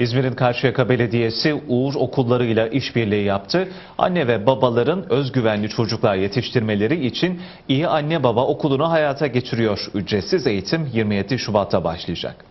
İzmir'in Karşıyaka Belediyesi Uğur okullarıyla işbirliği yaptı. Anne ve babaların özgüvenli çocuklar yetiştirmeleri için İyi Anne Baba okulunu hayata geçiriyor. Ücretsiz eğitim 27 Şubat'ta başlayacak.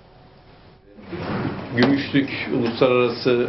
Gümüşlük Uluslararası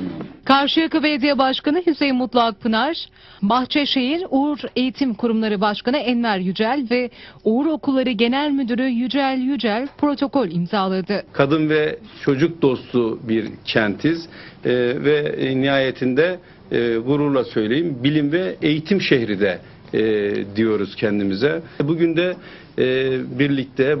Karşıyaka Belediye Başkanı Hüseyin Mutlu Akpınar, Bahçeşehir Uğur Eğitim Kurumları Başkanı Enver Yücel ve Uğur Okulları Genel Müdürü Yücel Yücel protokol imzaladı. kadın ve çocuk dostu bir kentiz Ee, ve nihayetinde e, gururla söyleyeyim bilim ve eğitim şehri de e, diyoruz kendimize. Bugün de e, birlikte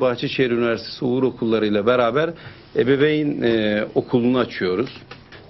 Bahçeşehir Üniversitesi Uğur Okulları ile beraber ebeveyn e, okulunu açıyoruz.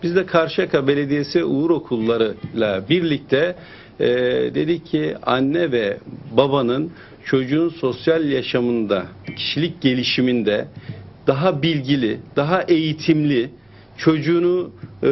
Biz de Karşıyaka Belediyesi Uğur Okulları ile birlikte e, dedik ki anne ve babanın çocuğun sosyal yaşamında, kişilik gelişiminde daha bilgili, daha eğitimli, çocuğunu e,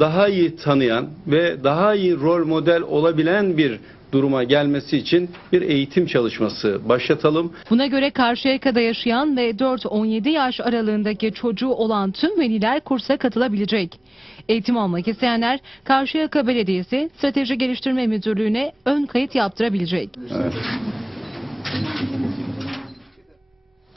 daha iyi tanıyan ve daha iyi rol model olabilen bir duruma gelmesi için bir eğitim çalışması başlatalım. Buna göre Karşıyaka'da yaşayan ve 4-17 yaş aralığındaki çocuğu olan tüm veliler kursa katılabilecek. Eğitim almak isteyenler Karşıyaka Belediyesi Strateji Geliştirme Müdürlüğü'ne ön kayıt yaptırabilecek.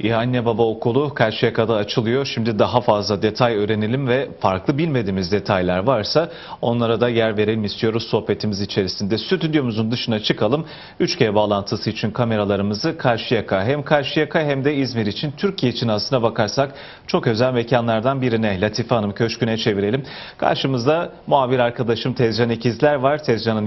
İyi Anne Baba Okulu Karşıyaka'da açılıyor. Şimdi daha fazla detay öğrenelim ve farklı bilmediğimiz detaylar varsa onlara da yer verelim istiyoruz sohbetimiz içerisinde. Stüdyomuzun dışına çıkalım. 3G bağlantısı için kameralarımızı Karşıyaka hem Karşıyaka hem de İzmir için Türkiye için aslına bakarsak çok özel mekanlardan birine Latife Hanım Köşkü'ne çevirelim. Karşımızda muhabir arkadaşım Tezcan İkizler var. Tezcan'ın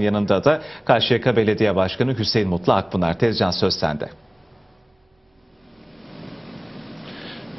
yanında da Karşıyaka Belediye Başkanı Hüseyin Mutlu Akpınar. Tezcan söz sende.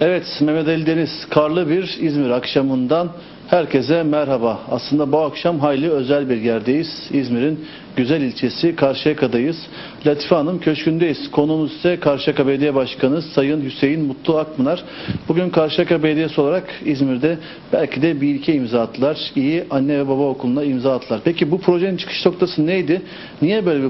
Evet Mehmet Ali Deniz karlı bir İzmir akşamından herkese merhaba. Aslında bu akşam hayli özel bir yerdeyiz. İzmir'in güzel ilçesi Karşıyaka'dayız. Latife Hanım köşkündeyiz. Konuğumuz ise Karşıyaka Belediye Başkanı Sayın Hüseyin Mutlu Akpınar. Bugün Karşıyaka Belediyesi olarak İzmir'de belki de bir iki imza attılar. İyi anne ve baba okuluna imza attılar. Peki bu projenin çıkış noktası neydi? Niye böyle bir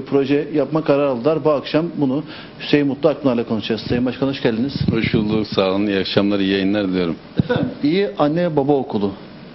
proje yapma kararı aldılar? Bu akşam bunu Hüseyin Mutlu Akpınar'la konuşacağız. Sayın Başkan hoş geldiniz. Hoş bulduk, sağ olun, iyi akşamlar, iyi yayınlar diliyorum. Efendim iyi anne ve baba okulu.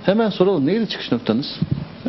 Hemen soralım neydi çıkış noktanız?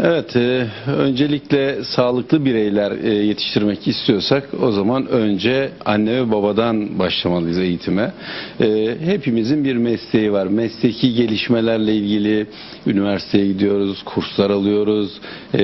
Evet, e, öncelikle sağlıklı bireyler e, yetiştirmek istiyorsak o zaman önce anne ve babadan başlamalıyız eğitime. E, hepimizin bir mesleği var. Mesleki gelişmelerle ilgili üniversiteye gidiyoruz, kurslar alıyoruz, e,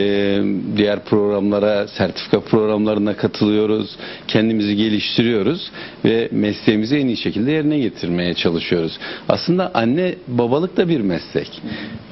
diğer programlara, sertifika programlarına katılıyoruz, kendimizi geliştiriyoruz ve mesleğimizi en iyi şekilde yerine getirmeye çalışıyoruz. Aslında anne babalık da bir meslek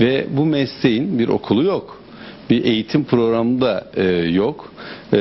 ve bu mesleğin bir okulu yok bir eğitim programı da e, yok E,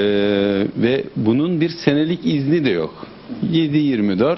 ve bunun bir senelik izni de yok. 7-24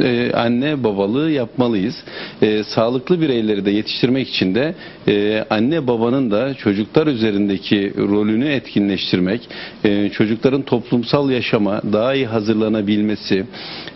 e, anne babalığı yapmalıyız. E, sağlıklı bireyleri de yetiştirmek için de e, anne babanın da çocuklar üzerindeki rolünü etkinleştirmek, e, çocukların toplumsal yaşama daha iyi hazırlanabilmesi,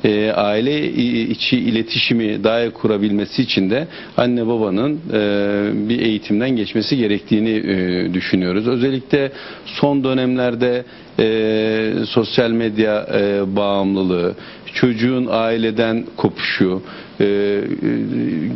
e, aile içi iletişimi daha iyi kurabilmesi için de anne babanın e, bir eğitimden geçmesi gerektiğini e, düşünüyoruz. Özellikle son dönemlerde e, sosyal medya e, bağımlılığı, çocuğun aileden kopuşu, e, e,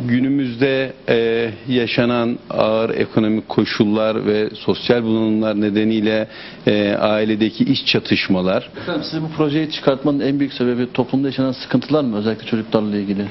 günümüzde e, yaşanan ağır ekonomik koşullar ve sosyal bulunumlar nedeniyle e, ailedeki iş çatışmalar Efendim siz bu projeyi çıkartmanın en büyük sebebi toplumda yaşanan sıkıntılar mı? Özellikle çocuklarla ilgili.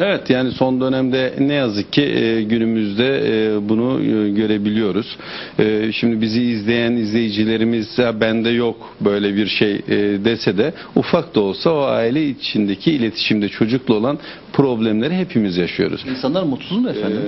Evet yani son dönemde ne yazık ki e, günümüzde e, bunu e, görebiliyoruz. E, şimdi bizi izleyen izleyicilerimiz "Ya bende yok böyle bir şey e, dese de ufak da olsa o aile içindeki iletişimde çocukla olan problemleri hepimiz yaşıyoruz. İnsanlar mutsuz mu efendim?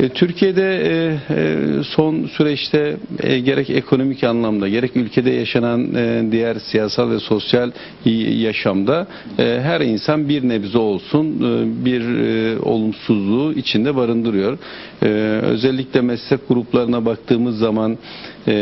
E, Türkiye'de e, e, son süreçte e, gerek ekonomik anlamda gerek ülkede yaşanan e, diğer siyasal ve sosyal y- yaşamda e, her insan bir nebze olsun e, bir e, olumsuzluğu içinde barındırıyor. E, Özellikle meslek gruplarına baktığımız zaman e,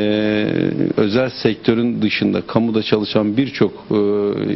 özel sektörün dışında kamuda çalışan birçok e,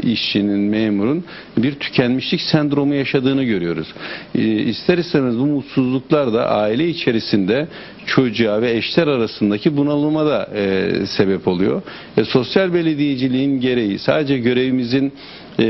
işçinin, memurun bir tükenmişlik sendromu yaşadığını görüyoruz. E, ister istemez bu mutsuzluklar da aile içerisinde çocuğa ve eşler arasındaki bunalıma da e, sebep oluyor. E, sosyal belediyeciliğin gereği sadece görevimizin e,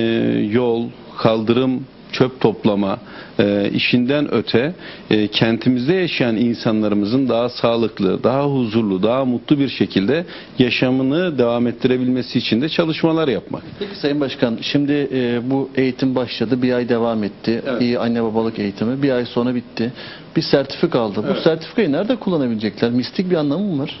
yol, kaldırım, çöp toplama, e, işinden öte e, kentimizde yaşayan insanlarımızın daha sağlıklı, daha huzurlu, daha mutlu bir şekilde yaşamını devam ettirebilmesi için de çalışmalar yapmak. Peki Sayın Başkan, şimdi e, bu eğitim başladı, bir ay devam etti. Evet. İyi anne babalık eğitimi, bir ay sonra bitti. Bir sertifika aldı. Bu sertifikayı nerede kullanabilecekler? Mistik bir anlamı mı var?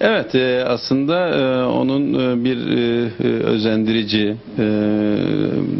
Evet e, aslında e, onun e, bir e, e, özendirici e,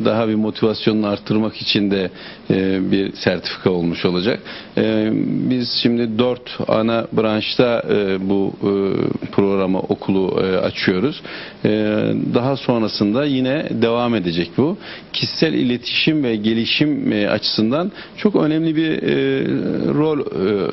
daha bir motivasyonunu arttırmak için de e, bir sertifika olmuş olacak. E, biz şimdi dört ana branşta e, bu e, programı okulu e, açıyoruz. E, daha sonrasında yine devam edecek bu. Kişisel iletişim ve gelişim e, açısından çok önemli bir e, rol e,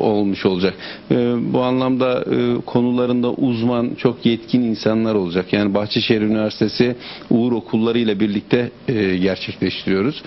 olmuş olacak. E, bu anlamda e, konularında uzman, çok yetkin insanlar olacak. Yani Bahçeşehir Üniversitesi Uğur Okulları ile birlikte e, gerçekleştiriyoruz.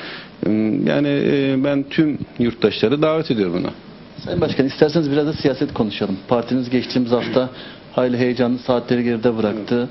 E, Yani e, ben tüm yurttaşları davet ediyorum buna. Sayın Başkan isterseniz biraz da siyaset konuşalım. Partiniz geçtiğimiz hafta hayli heyecanlı saatleri geride bıraktı.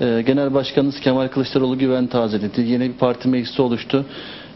Ee, Genel Başkanınız Kemal Kılıçdaroğlu güven tazeledi. Yeni bir parti meclisi oluştu.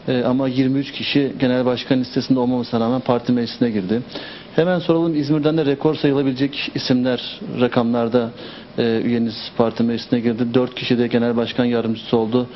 Ee, ama 23 kişi Genel Başkan listesinde olmamasına rağmen parti meclisine girdi. Hemen soralım İzmir'den de rekor sayılabilecek isimler rakamlarda e, üyeniz parti meclisine girdi. 4 kişi de Genel Başkan Yardımcısı oldu.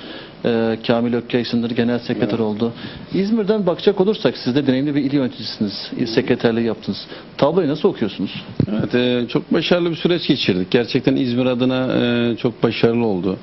Ee, Kamil Ökkay Sınır Genel Sekreter oldu. İzmir'den bakacak olursak siz de deneyimli bir il yöneticisiniz. İl sekreterliği yaptınız. Tabloyu nasıl okuyorsunuz? Evet, e, çok başarılı bir süreç geçirdik. Gerçekten İzmir adına e, çok başarılı oldu.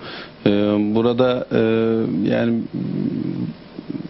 E, burada e, yani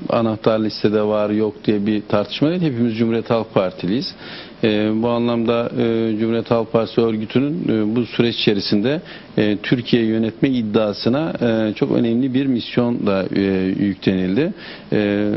anahtar listede var yok diye bir tartışma değil. Hepimiz Cumhuriyet Halk Partiliyiz. E, bu anlamda e, Cumhuriyet Halk Partisi örgütünün e, bu süreç içerisinde e, Türkiye yönetme iddiasına e, çok önemli bir misyon da e, yüklenildi. E,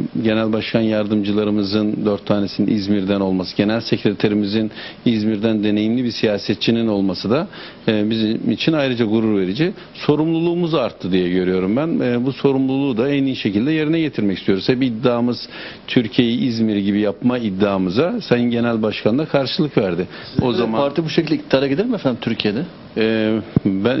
Genel Başkan Yardımcılarımızın dört tanesinin İzmir'den olması, Genel Sekreterimizin İzmir'den deneyimli bir siyasetçinin olması da e, bizim için ayrıca gurur verici. Sorumluluğumuz arttı diye görüyorum ben. E, bu sorumluluğu da en iyi şekilde yerine getirmek istiyoruz. Hep iddiamız Türkiye'yi İzmir gibi yapma iddiamıza Sayın Genel Başkan da karşılık verdi. O zaman Parti bu şekilde iktidara gider mi efendim Türkiye'de? ee, ben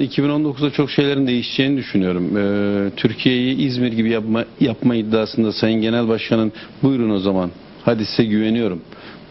2019'da çok şeylerin değişeceğini düşünüyorum. Ee, Türkiye'yi İzmir gibi yapma, yapma iddiasında Sayın Genel Başkan'ın buyurun o zaman hadi size güveniyorum.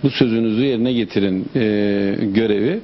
Bu sözünüzü yerine getirin ee, görevi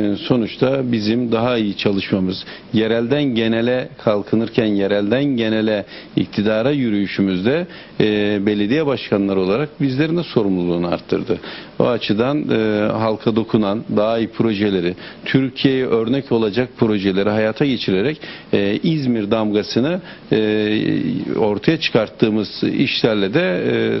sonuçta bizim daha iyi çalışmamız, yerelden genele kalkınırken yerelden genele iktidara yürüyüşümüzde ee, belediye başkanları olarak bizlerin de sorumluluğunu arttırdı. O açıdan ee, halka dokunan daha iyi projeleri, Türkiye'ye örnek olacak projeleri hayata geçirerek ee, İzmir damgasını ee, ortaya çıkarttığımız işlerle de ee,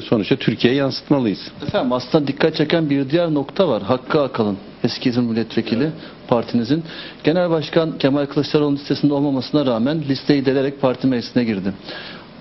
sonuçta Türkiye'ye yansıtmalıyız. Efendim aslında dikkat çeken bir diğer nokta var. Hakkı Akalın eski İzmir milletvekili partinizin. Genel Başkan Kemal Kılıçdaroğlu'nun listesinde olmamasına rağmen listeyi delerek parti meclisine girdi.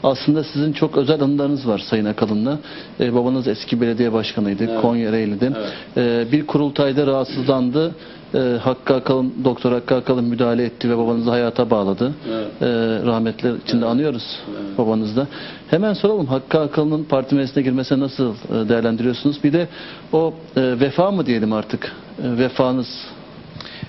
Aslında sizin çok özel anılarınız var Sayın Akalın'la. Ee, babanız eski belediye başkanıydı. Konya Ereğli'de. Ee, bir kurultayda rahatsızlandı. Ee, Hakkı Akalın, Doktor Hakkı Akalın müdahale etti ve babanızı hayata bağladı. Ee, rahmetli içinde anıyoruz babanızda. Hemen soralım Hakkı Akalın'ın parti meclisine girmesine nasıl e, değerlendiriyorsunuz? Bir de o e, vefa mı diyelim artık? E, vefanız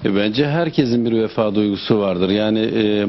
E, Bence herkesin bir vefa duygusu vardır. Yani e,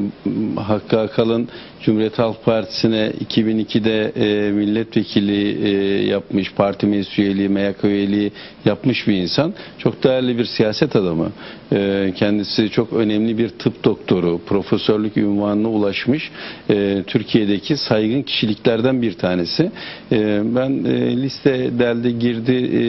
Hakkı Akalın Cumhuriyet Halk Partisi'ne 2002'de e, milletvekili e, yapmış, parti meclis üyeliği, MYK üyeliği yapmış bir insan. Çok değerli bir siyaset adamı. E, kendisi çok önemli bir tıp doktoru, profesörlük ünvanına ulaşmış e, Türkiye'deki saygın kişiliklerden bir tanesi. E, ben e, liste delde girdi e,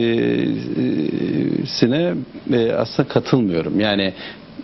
e, sine e, aslında katılmıyorum. Yani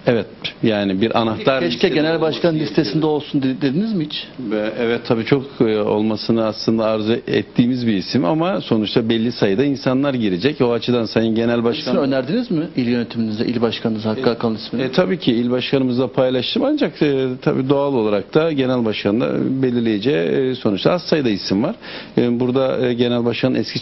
evet yani bir anahtar keşke genel başkan listesinde olsun de- dediniz mi hiç? Ve Evet tabii çok e, olmasını aslında arzu ettiğimiz bir isim ama sonuçta belli sayıda insanlar girecek. O açıdan Sayın Genel İsmini Başkan önerdiniz mi il yönetiminizde, il başkanınıza Hakkı Akalın ismini? e, tabii ki il başkanımızla paylaştım ancak e, tabii doğal olarak da genel başkan da belirleyeceği e, sonuçta az sayıda isim var. E, burada e, genel başkanın eski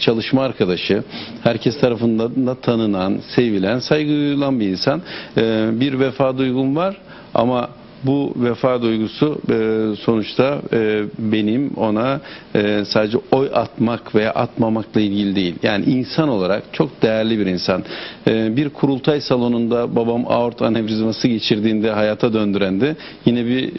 çalışma arkadaşı, herkes tarafından da tanınan, sevilen, saygı duyulan bir insan. E, bir vefa duygum var ama bu vefa duygusu e, sonuçta e, benim ona e, sadece oy atmak veya atmamakla ilgili değil. Yani insan olarak çok değerli bir insan. E, bir kurultay salonunda babam aort anevrizması geçirdiğinde hayata döndürendi. Yine bir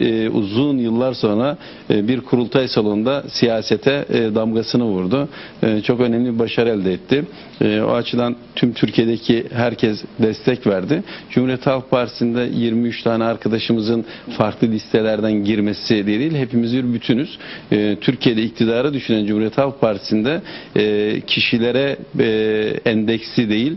e, uzun yıllar sonra e, bir kurultay salonunda siyasete e, damgasını vurdu. E, çok önemli bir başarı elde etti. E, o açıdan tüm Türkiye'deki herkes destek verdi. Cumhuriyet Halk Partisi'nde 23 tane arkadaşımızın farklı listelerden girmesi değil, hepimiz bir bütünüz. E, Türkiye'de iktidara düşünen Cumhuriyet Halk Partisi'nde e, kişilere e, endeksi değil,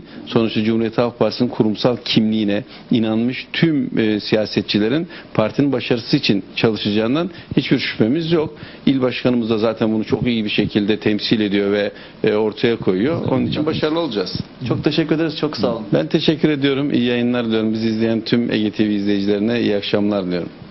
sonuçta Cumhuriyet Halk Partisi'nin kurumsal kimliğine inanmış tüm e, siyasetçilerin partinin başarısı için çalışacağından hiçbir şüphemiz yok. İl başkanımız da zaten bunu çok iyi bir şekilde temsil ediyor ve e, ortaya koyuyor. Onun için başarılı olacağız. Çok teşekkür ederiz. Çok sağ olun. Ben teşekkür ediyorum. İyi yayınlar diliyorum. Bizi izleyen tüm Ege TV izleyicilerine iyi akşamlar diliyorum.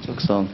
Çok sağ olun.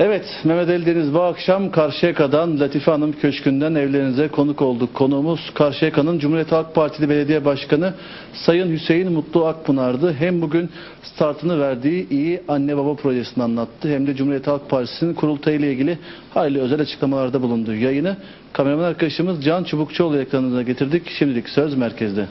Evet Mehmet Ali Deniz bu akşam Karşıyaka'dan Latife Hanım Köşkü'nden evlerinize konuk olduk. Konuğumuz Karşıyaka'nın Cumhuriyet Halk Partili Belediye Başkanı Sayın Hüseyin Mutlu Akpınar'dı. Hem bugün startını verdiği iyi anne baba projesini anlattı hem de Cumhuriyet Halk Partisi'nin kurultayı ile ilgili hayli özel açıklamalarda bulundu. Yayını kameraman arkadaşımız Can Çubukçuoğlu ekranınıza getirdik. Şimdilik söz merkezde.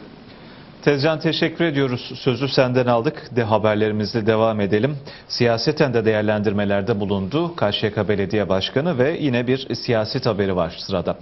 Tezcan teşekkür ediyoruz. Sözü senden aldık. De haberlerimizle devam edelim. Siyaseten de değerlendirmelerde bulundu Karşıyaka Belediye Başkanı ve yine bir siyaset haberi var sırada.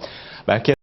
Belki